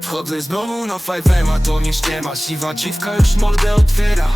Wchodzę znowu na 5M, a to nic nie ma. Siwa dziwka już mordę otwiera.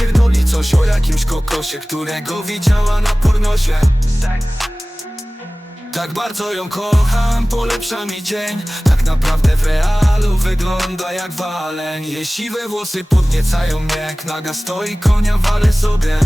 Pierdoli coś o jakimś kokosie, którego widziała na pornosie. Tak bardzo ją kocham, polepsza mi dzień. Tak naprawdę w realu wygląda jak waleń. Jej siwe włosy podniecają mnie Jak naga stoi konia wale sobie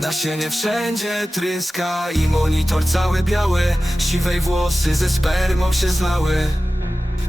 Nasienie wszędzie tryska i monitor cały biały. Siwej włosy ze spermą się zlały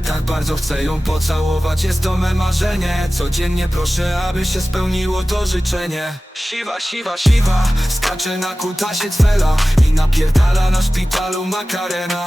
tak bardzo chcę ją pocałować, jest to me marzenie. Codziennie proszę, aby się spełniło to życzenie. Siwa, siwa, siwa, skacze na kutasie cwela I napierdala na szpitalu makarena.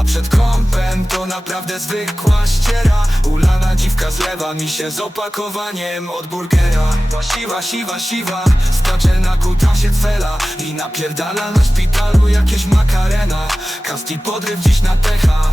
A przed kąpem to naprawdę zwykła ściera. Ulana dziwka zlewa mi się z opakowaniem od burgera. Siwa, siwa, siwa, skacze na kutasie cwela I napierdala na szpitalu jakieś makarena. Kasti podryw dziś na techa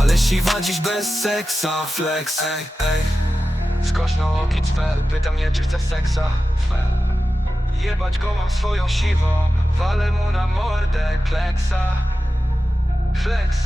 ale siwa dziś bez seksa, flex. Ej, ej. Skośno oki cfel, pyta mnie czy chce seksa. Fel. Jebać go mam swoją siwą Walę mu na mordę, kleksa. Flex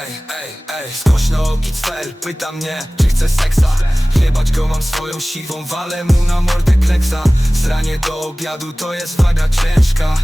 Ej, ej, ej Skośno oki cfel, pyta mnie czy chce seksa. Jebać go mam swoją siwą Walę mu na mordę, kleksa. Zranie do obiadu to jest waga ciężka.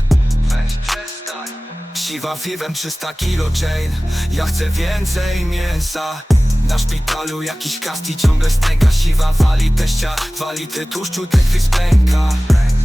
Weź przestań Siwa fiwem 300 kilo chain. Ja chcę więcej mięsa. Na szpitalu jakiś kasti ciągle stęka. Siwa wali teścia, wali ty tłuszczu, ty spęka.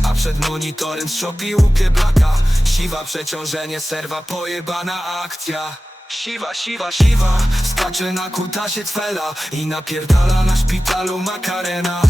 A przed monitorem z Shopee łupie blaka Siwa przeciążenie, serwa pojebana akcja Siwa, siwa, siwa Skacze na kutasie cwela I napierdala na szpitalu makarena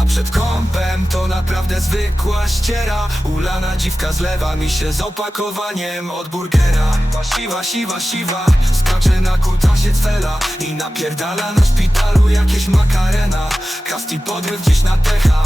a przed kąpem to naprawdę zwykła ściera Ulana dziwka zlewa mi się z opakowaniem od burgera. Siwa, siwa, siwa Skacze na kutasie cwela I napierdala na szpitalu jakieś makarena Kasti podryw dziś na techa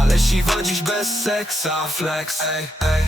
Ale siwa dziś bez seksa Flex, ej, ej,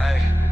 ej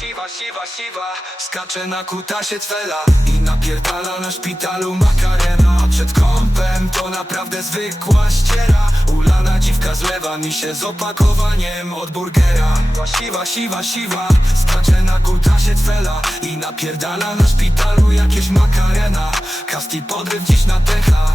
Siwa, siwa, siwa, Skacze na kutasie cwela I napierdala na szpitalu makarena. Przed kąpem to naprawdę zwykła ściera. Ulana dziwka zlewa mi się z opakowaniem od burgera. Siwa, siwa, siwa. Skacze na kutasie cwela I napierdala na szpitalu jakieś makarena. Kasti podryw dziś na techa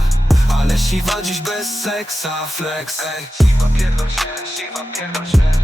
ale siwa dziś bez seksa, flex. Ej, siwa pierdol się, siwa pierdol się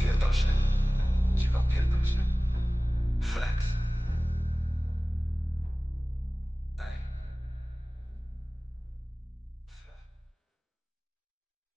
pierdol się. Dziwa pierdol się. Flex.